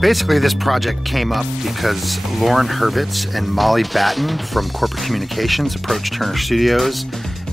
Basically, this project came up because Lauren Hurwitz and Molly Batten from Corporate Communications approached Turner Studios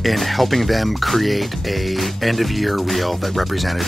in helping them create a end of year reel that represented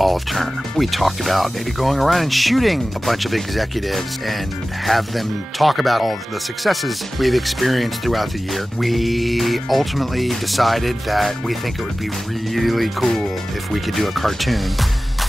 all of Turner. We talked about maybe going around and shooting a bunch of executives and have them talk about all the successes we've experienced throughout the year. We ultimately decided that we think it would be really cool if we could do a cartoon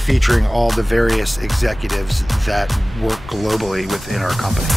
featuring all the various executives that work globally within our company.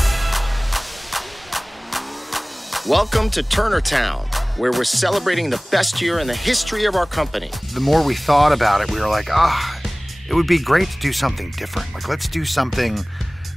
Welcome to Turner Town, where we're celebrating the best year in the history of our company. The more we thought about it, we were like, ah, it would be great to do something different. Like, let's do something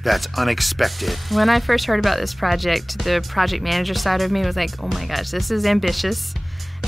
that's unexpected. When I first heard about this project, the project manager side of me was like, oh my gosh, this is ambitious,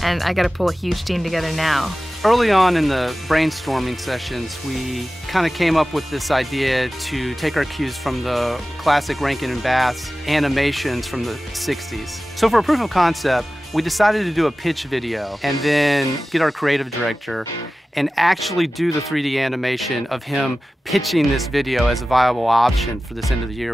and I got to pull a huge team together now. Early on in the brainstorming sessions, we kind of came up with this idea to take our cues from the classic Rankin and Bass animations from the 60s. So for a proof of concept, we decided to do a pitch video and then get our creative director and actually do the 3D animation of him pitching this video as a viable option for this end of the year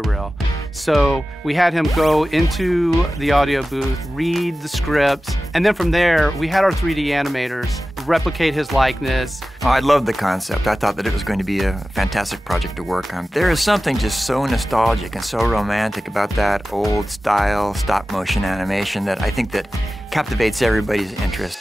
reel. So we had him go into the audio booth, read the script, and then from there, we had our 3D animators replicate his likeness. Oh, I loved the concept. I thought that it was going to be a fantastic project to work on. There is something just so nostalgic and so romantic about that old style stop motion animation that I think that captivates everybody's interest.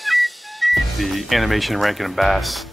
The animation in Rankin and Bass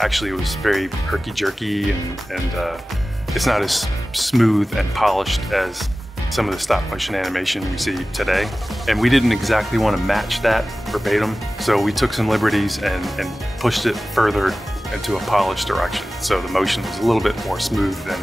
actually was very herky-jerky and, and uh, it's not as smooth and polished as some of the stop motion animation we see today. And we didn't exactly want to match that verbatim, so we took some liberties and, and pushed it further into a polished direction. So the motion was a little bit more smooth than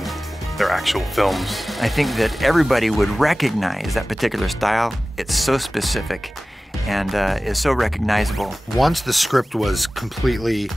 their actual films. I think that everybody would recognize that particular style. It's so specific and uh, is so recognizable. Once the script was completely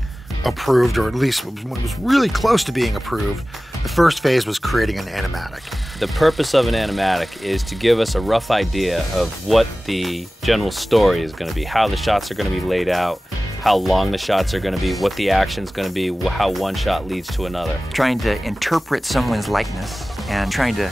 approved, or at least when it was really close to being approved, the first phase was creating an animatic. The purpose of an animatic is to give us a rough idea of what the general story is going to be, how the shots are going to be laid out, how long the shots are going to be, what the action is going to be, how one shot leads to another. Trying to interpret someone's likeness and trying to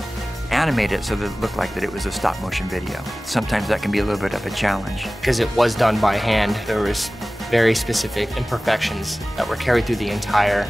animate it so that it looked like that it was a stop motion video. Sometimes that can be a little bit of a challenge. Because it was done by hand, there was very specific imperfections that were carried through the entire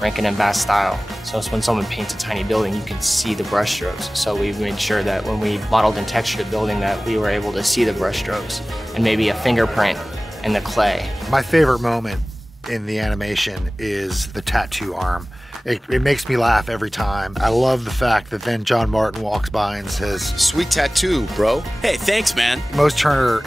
Rankin and Bass style. So when someone paints a tiny building, you can see the brushstrokes. So we made sure that when we modeled and textured the building that we were able to see the brushstrokes and maybe a fingerprint in the clay. My favorite moment in the animation is the tattoo arm. It, it, makes me laugh every time. I love the fact that then John Martin walks by and says, Sweet tattoo, bro. Hey, thanks, man. Most Turner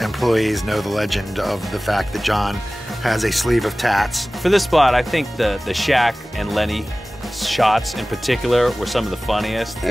employees know the legend of the fact that John has a sleeve of tats. For this spot, I think the, the Shaq and Lenny shots in particular were some of the funniest. Oh,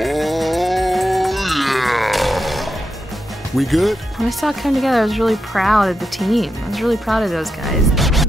yeah. We good? When I saw it come together, I was really proud of the team. I was really proud of those guys.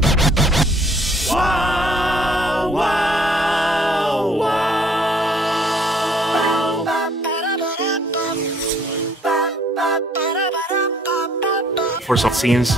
For some scenes,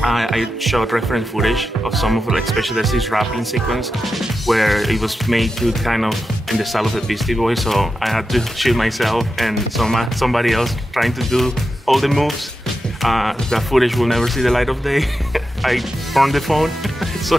I, I shot reference footage of some of like especially there's this rapping sequence where it was made to kind of in the style of the Beastie Boys, so I had to shoot myself and some somebody else trying to do all the moves. Uh, that footage will never see the light of day. I burned the phone. so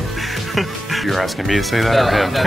You're asking me to say that no, or him? No,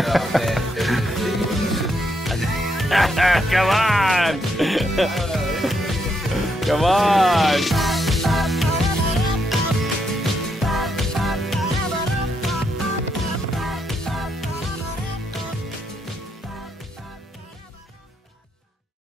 no, Come on! Come on!